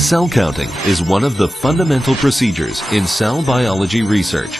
Cell counting is one of the fundamental procedures in cell biology research.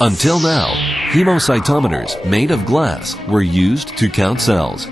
Until now, hemocytometers made of glass were used to count cells.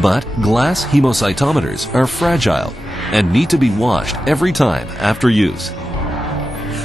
But glass hemocytometers are fragile and need to be washed every time after use.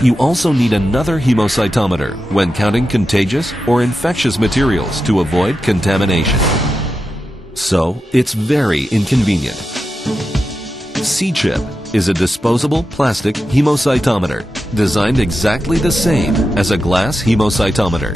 You also need another hemocytometer when counting contagious or infectious materials to avoid contamination. So, it's very inconvenient. C-Chip is a disposable plastic hemocytometer designed exactly the same as a glass hemocytometer.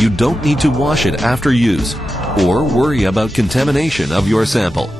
You don't need to wash it after use or worry about contamination of your sample.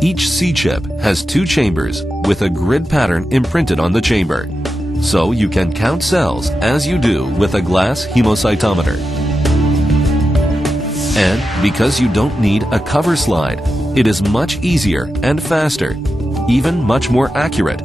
Each C-chip has two chambers with a grid pattern imprinted on the chamber, so you can count cells as you do with a glass hemocytometer. And because you don't need a cover slide, it is much easier and faster, even much more accurate.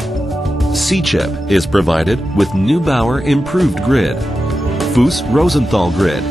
C-chip is provided with Neubauer Improved Grid, Fuchs Rosenthal Grid,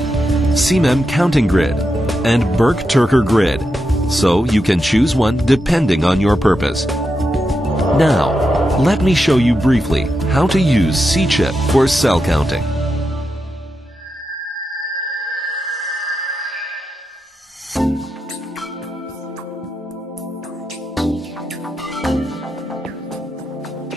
Semen Counting Grid, and Burker Turk Grid so you can choose one depending on your purpose. Now, let me show you briefly how to use C-Chip for cell counting.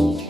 Música